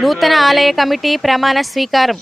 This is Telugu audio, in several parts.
నూతన ఆలయ కమిటీ ప్రమాణ స్వీకారం.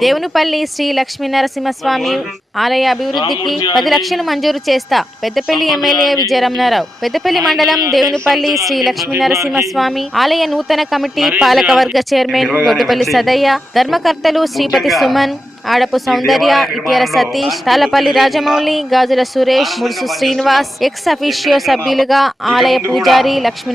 దేవునిపల్లి శ్రీ లక్ష్మీ నరసింహస్వామి ఆలయ అభివృద్ధికి పది లక్షలు మంజూరు చేస్తా. పెద్దపల్లి ఎమ్మెల్యే విజయరమణారావు. పెద్దపల్లి మండలం దేవునిపల్లి శ్రీ లక్ష్మీ నరసింహస్వామి ఆలయ నూతన కమిటీ పాలకవర్గ చైర్మన్ గొడ్డుపల్లి సదయ్య ధర్మకర్తలు శ్రీపతి సుమన్ ఆడపు సౌందర్య ఇటియాల సతీష్ తాలపల్లి రాజమౌళి గాజుల సురేష్ ముడుసు శ్రీనివాస్ ఎక్స్ అఫీషియో సభ్యులుగా ఆలయ పూజారి లక్ష్మీ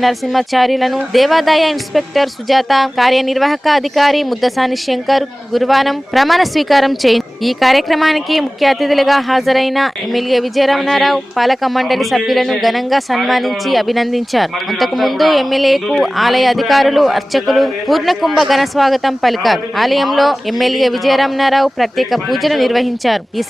నరసింహాచార్యులను దేవాదాయ ఇన్స్పెక్టర్ సుజాత కార్యనిర్వాహక అధికారి ముద్దసాని శంకర్ గురువారం ప్రమాణ స్వీకారం చేయి ఈ కార్యక్రమానికి ముఖ్య అతిథులుగా హాజరైన ఎమ్మెల్యే విజయరమణారావు పాలక మండలి సభ్యులను ఘనంగా సన్మానించి అభినందించారు. అంతకు ముందు ఎమ్మెల్యేకు ఆలయ అధికారులు అర్చకులు పూర్ణకుంభ ఘన స్వాగతం పలికారు. ఆలయంలో ఎమ్మెల్యే విజయరమణారావు ప్రత్యేక పూజలు నిర్వహించారు. ఈ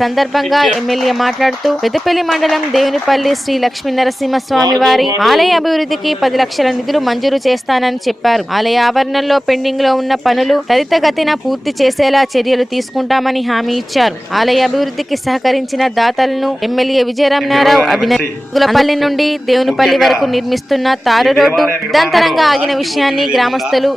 సందర్భంగా ఎమ్మెల్యే మాట్లాడుతూ పెద్దపల్లి మండలం దేవునిపల్లి శ్రీ లక్ష్మీ నరసింహస్వామి వారి ఆలయ అభివృద్ధికి పది లక్షల నిధులు మంజూరు చేస్తానని చెప్పారు. ఆలయ ఆవరణలో పెండింగ్లో ఉన్న పనులు త్వరితగతిన పూర్తి చేసేలా చర్యలు తీసుకుంటామని హామీ ఇచ్చారు. ఆలయ అభివృద్ధికి సహకరించిన దాతలను ఎమ్మెల్యే విజయరామనారావు అభినందనపల్లి నుండి దేవునిపల్లి వరకు నిర్మిస్తున్న తారు రోడ్డు సిద్ధాంతరంగా ఆగిన విషయాన్ని గ్రామస్తులు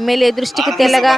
ఎమ్మెల్యే దృష్టికి తెల్లగా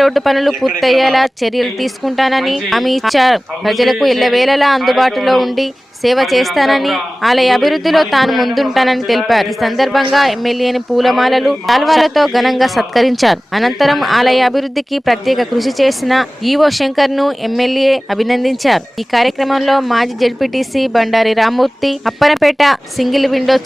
రోడ్డు పనులు పూర్తయ్యేలా చర్యలు తీసుకుంటానని హామీ ఇచ్చారు. ప్రజలకు ఎల్లవేళలా అందుబాటులో ఉండి సేవ చేస్తానని ఆలయ అభివృద్ధిలో తాను ముందుంటానని తెలిపారు. ఈ సందర్భంగా ఎమ్మెల్యేని పూలమాలలు కాల్వాలతో ఘనంగా సత్కరించారు. అనంతరం ఆలయ అభివృద్ధికి ప్రత్యేక కృషి చేసిన ఈవో శంకర్ను ఎమ్మెల్యే అభినందించారు. ఈ కార్యక్రమంలో మాజీ ZPTC Bandari Rammurthy Appanapeta single window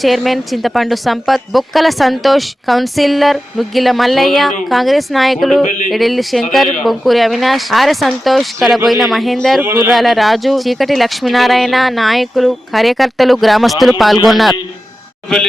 chairman Chintapandu Sampath Bokkala Santosh councillor Muggila Mallaiah Congress నాయకులు ఎడెల్లి శంకర్ బొంకూరి అవినాష్ ఆర్ సంతోష్ కలబోయిన మహేందర్ గుర్రాల రాజు చీకటి లక్ష్మీనారాయణ నాయకులు కార్యకర్తలు గ్రామస్తులు పాల్గొన్నారు.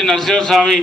నరసింహస్వామి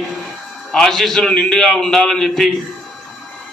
ఆశీస్సులు నిండుగా ఉండాలని చెప్పి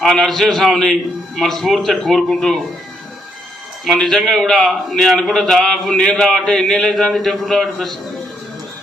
ఆ నరసింహస్వామిని మనస్ఫూర్తిగా కోరుకుంటూ మరి నిజంగా కూడా నేను అనుకుంటే దాదాపు నేను రావట్టే ఎన్ని అవుతుంది టెంపుల్ రావట్టే ఫస్ట్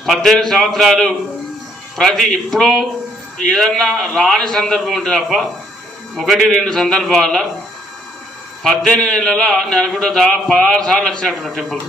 పద్దెనిమిది సంవత్సరాలు ప్రతి ఎప్పుడో ఏదన్నా రాని సందర్భం ఉంటుంది తప్ప ఒకటి రెండు సందర్భాల పద్దెనిమిది నెలల నేను అనుకుంటే దాదాపు పదహారు సార్లు వచ్చినట్టు టెంపుల్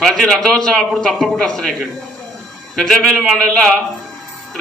ప్రతి రథోత్సవం అప్పుడు తప్పకుండా వస్తున్నాయి ఇక్కడ. పెద్దపల్లి మండలిలో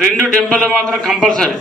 రెండు టెంపుల్ మాత్రం కంపల్సరీ.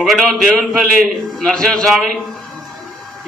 ఒకటో దేవునిపల్లి నరసింహస్వామి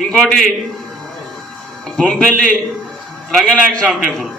ఇంకోటి బొంపెల్లి రంగనాయక స్వామి టెంపుల్.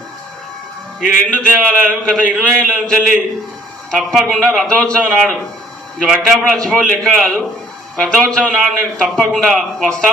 ఈ రెండు దేవాలయాలు గత ఇరవై ఏళ్ళ నుంచి వెళ్ళి తప్పకుండా రథోత్సవం నాడు ఇది వట్టాపుడు వచ్చిపోయి లెక్క కాదు రథోత్సవం నాడు నేను తప్పకుండా వస్తా.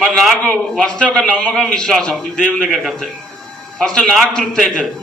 మరి నాకు వస్తే ఒక నమ్మకం విశ్వాసం దేవుని దగ్గరికి వస్తే. ఫస్ట్ నాకు తృప్తి అవుతుంది.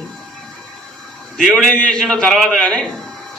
దేవుడు ఏం చేసిండో తర్వాత కానీ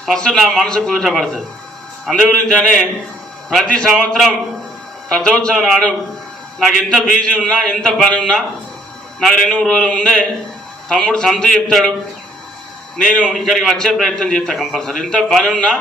ఫస్ట్ నా మనసు కుదుటపడుతుంది. అందు గురించనే ప్రతి సంవత్సరం రథోత్సవం నాడు నాకు ఎంత బిజీ ఉన్నా ఎంత పని ఉన్నా నాకు రెండు మూడు రోజుల ముందే తమ్ముడు సంతు చెప్తాడు. నేను ఇక్కడికి వచ్చే ప్రయత్నం చేస్తా కంపల్సరీ. ఎంత పని ఉన్నా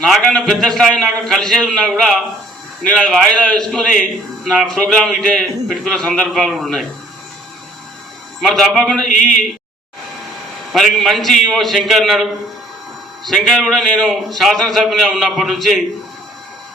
నాకన్నా పెద్ద స్థాయి నాకు కలిసేది ఉన్నా కూడా నేను అది వాయిదా వేసుకొని నా ప్రోగ్రాం ఇటే పెట్టుకున్న సందర్భాలు ఉన్నాయి. మరి తప్పకుండా ఈ మరి మంచి ఈవో శంకర్ నాడు. శంకర్ కూడా నేను శాసనసభ్యునిగా ఉన్నప్పటి నుంచి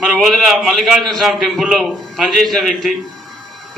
మరి ఓదిల మల్లికార్జున స్వామి టెంపుల్లో పనిచేసిన వ్యక్తి.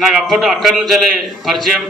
నాకు అప్పటి అక్కడి నుంచే పరిచయం.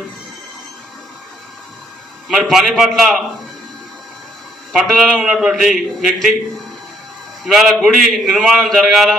మరి పని పట్ల పట్టుదల ఉన్నటువంటి వ్యక్తి. ఇవాళ గుడి నిర్మాణం జరగాల.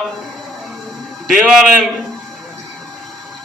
దేవాలయం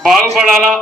బాగుపడాలా?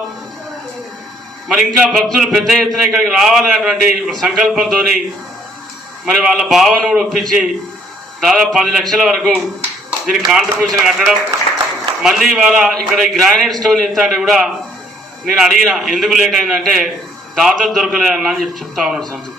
మరి ఇంకా భక్తులు పెద్ద ఎత్తున ఇక్కడికి రావాలనేటువంటి సంకల్పంతో మరి వాళ్ళ భావన కూడా ఒప్పించి దాదాపు పది లక్షల వరకు దీనికి కాంట్రిబ్యూషన్ కట్టడం. మళ్ళీ ఇవాళ ఇక్కడ ఈ గ్రానైట్ స్టోన్ ఎత్తంటే కూడా నేను అడిగిన ఎందుకు లేట్ అయిందంటే దాతలు దొరకలేదన్నా అని చెప్పి చెప్తా ఉన్నాడు సంతు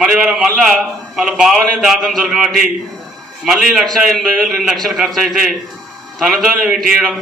మరి ఇవాళ మళ్ళా వాళ్ళ భావనే దాతం దొరకబట్టి మళ్ళీ లక్ష ఎనభై వేలు రెండు లక్షలు ఖర్చు అయితే తనతోనే పెట్టియడం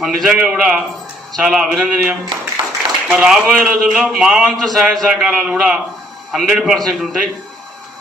మరి నిజంగా కూడా చాలా అభినందనీయం. మరి రాబోయే రోజుల్లో మా వంతు సహాయ సహకారాలు కూడా హండ్రెడ్ పర్సెంట్ ఉంటాయి.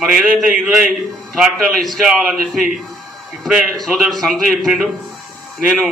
మరి ఏదైతే ఇరవై ట్రాక్టర్లు ఇసుక కావాలని చెప్పి ఇప్పుడే సోదరుడు సంతు చెప్పిండు నేను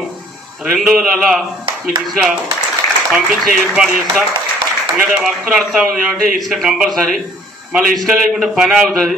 రెండు రోజులలో మీకు ఇసుక పంపించే ఏర్పాటు చేస్తా. ఎందుకంటే వర్క్ నడుస్తూ ఉంది కాబట్టి ఇసుక కంపల్సరీ. మళ్ళీ ఇసుక లేకుంటే పని ఆగుతుంది.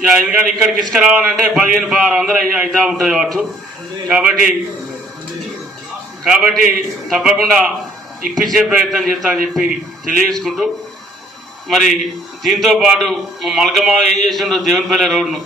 ఇక ఎందుకంటే ఇక్కడికి ఇసుక రావాలంటే పదిహేను పదహారు వందలు అయ్యి అవుతూ ఉంటుంది కాబట్టి కాబట్టి కాబట్టి తప్పకుండా ఇప్పించే ప్రయత్నం చేస్తానని చెప్పి తెలియజేసుకుంటూ మరి దీంతో పాటు మా ఏం చేసిండో దేవునిపల్లె రోడ్ను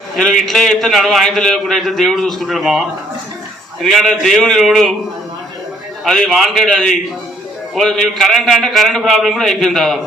నేను ఇట్లా అయితే నడుమ ఆయన లేకుండా అయితే దేవుడు చూసుకుంటాడు మా ఎందుకంటే దేవుని రోడ్డు అది వాంటెడ్ అది ఓ నీకు కరెంట్ అంటే కరెంట్ ప్రాబ్లం కూడా అయిపోయింది దాదాపు.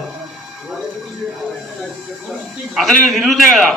అసలు ఇవి తిరుగుతాయి కదా.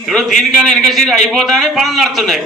ఇప్పుడు దీనికన్నా వెనక అయిపోతానే పనులు నడుతున్నాయి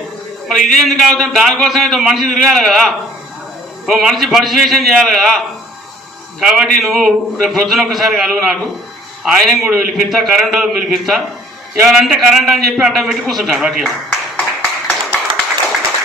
మరి ఇదేందుకు అవుతుంది దానికోసం అయితే మనిషి తిరగాలి కదా. ఓ మనిషి పార్టిసిపేషన్ చేయాలి కదా. కాబట్టి నువ్వు రేపు పొద్దున ఒకసారి కలువు నాకు. ఆయన కూడా పిలిపిస్తా కరెంటు పిలిపిస్తా. ఎవరంటే కరెంట్ అని చెప్పి అడ్డం పెట్టి కూర్చుంటాడు వాటికి.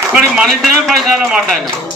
ఇప్పటికి మన ఇద్దరమే పైసలు మాట్లాడినాం.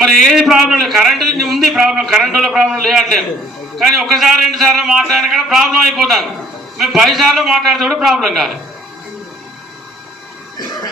మరి ఏది ప్రాబ్లం లేదు. కరెంటు ఉంది ప్రాబ్లం కరెంటులో ప్రాబ్లం లేదట్లేదు కానీ ఒకసారి రెండు సార్లు మాట్లాడిన కూడా ప్రాబ్లం అయిపోతాను మేము పైసార్లు మాట్లాడితే కూడా ప్రాబ్లం కాదు.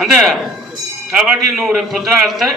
అంతే కాబట్టి నువ్వు రేపు పొద్దున వెళ్తే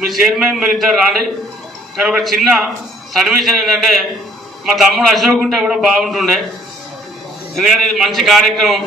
మీ చైర్మన్ మీరు ఇద్దరు రాండి. కానీ ఒక చిన్న సర్వీషన్ ఏంటంటే మా తమ్ముడు అశోక్ ఉంటే కూడా బాగుంటుండే. ఎందుకంటే ఇది మంచి కార్యక్రమం.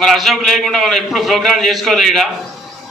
మరి అశోక్ లేకుండా మనం ఎప్పుడు ప్రోగ్రామ్ చేసుకోలేదు ఇక్కడ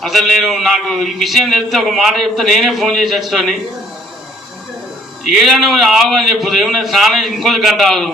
అసలు నేను నాకు ఈ విషయం తెలిస్తే ఒక మాట చెప్తే నేనే ఫోన్ చేసి వచ్చాను ఏదైనా ఆవు అని చెప్పదు ఏమైనా స్నానం ఇంకొక గంట ఆగు.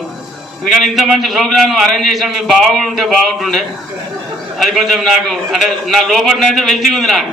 ఎందుకంటే ఇంత మంచి ప్రోగ్రామ్ అరేంజ్ చేసిన మీ బాగుండి ఉంటే బాగుంటుండే. అది కొంచెం నాకు అంటే నా లోపలనైతే వెళ్తీ ఉంది నాకు.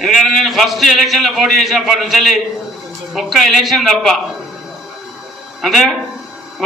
ఎందుకంటే నేను ఫస్ట్ ఎలక్షన్లో పోటీ చేసినప్పటి నుంచి వెళ్ళి ఒక్క ఎలక్షన్ తప్ప అంటే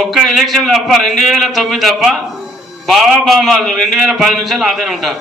ఒక్క ఎలక్షన్ తప్ప రెండు వేల తొమ్మిది తప్ప బాబా బామాలు రెండు వేల పది నుంచి నాతోనే ఉంటారు.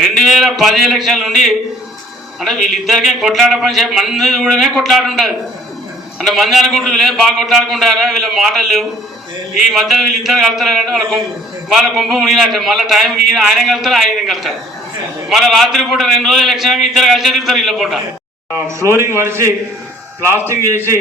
రెండు వేల పది ఎలక్షన్ నుండి అంటే వీళ్ళిద్దరికే కొట్లాట పని చేయ మంది కూడానే కొట్లాడుంటుంది అంటే మంది అనుకుంటుంది లేదు బాగా కొట్లాడుకుంటారా వీళ్ళ మాటలు లేవు. ఈ మధ్యలో వీళ్ళిద్దరు కలుతారు వాళ్ళ కుంభ వాళ్ళ కుంభం మునిగినట్టు. మళ్ళీ టైంకి ఈయన ఆయన కలుతారు ఆయన కలుతారు మళ్ళీ రాత్రి పూట రెండు రోజులు ఎలక్షన్ ఇద్దరు కలిసి తిరుగుతారు ఇళ్ళ పూట. ఫ్లోరింగ్ వడిసి ప్లాస్టింగ్ చేసి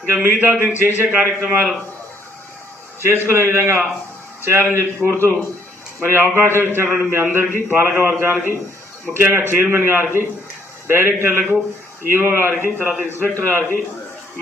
ఇంకా మిగతా దీన్ని చేసే కార్యక్రమాలు చేసుకునే విధంగా చేయాలని చెప్పి కోరుతూ మరి అవకాశం ఇచ్చినటువంటి మీ అందరికీ పాలక వర్గానికి ముఖ్యంగా చైర్మన్ గారికి డైరెక్టర్లకు ఈఓ గారికి తర్వాత ఇన్స్పెక్టర్ గారికి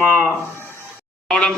మా రావడం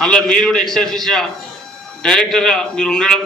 అందులో మీరు కూడా ఎక్సైఫిషియా డైరెక్టర్గా మీరు ఉండడం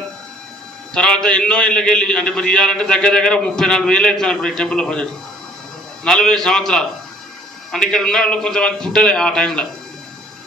తర్వాత ఎన్నో ఇళ్ళకి వెళ్ళి అంటే మరి ఇవ్వాలంటే దగ్గర దగ్గర ముప్పై నాలుగు వేలు అవుతుంది ఇప్పుడు ఈ టెంపుల్లో బడ్జెట్ నలభై సంవత్సరాలు. అంటే ఇక్కడ ఉన్న వాళ్ళు కొంతమంది పుట్టలే ఆ టైంలో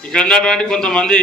ఇక్కడ ఉన్నటువంటి కొంతమంది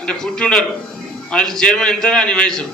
అంటే పుట్టి ఉండరు అది చైర్మన్ ఎంతనే నీ వయసు.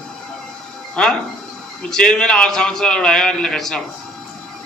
మీ చైర్మన్ ఆరు సంవత్సరాలు అయ్యగారిలోకి వచ్చినాం.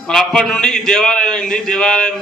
మరి అప్పటి నుండి ఈ దేవాలయం అయింది. దేవాలయం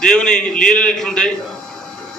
దేవుని లీలలు ఎట్లుంటాయి?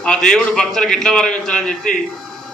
ఆ దేవుడు భక్తులకు ఎట్లా వరవించాలని చెప్పి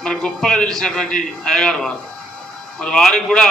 మనకు గొప్పగా తెలిసినటువంటి అయ్యగారు వారు మరి వారికి కూడా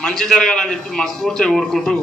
మంచి జరగాలని చెప్పి మనస్ఫూర్తిగా కోరుకుంటూ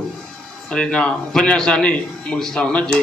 మరి నా ఉపన్యాసాన్ని ముగిస్తా ఉన్నా. జై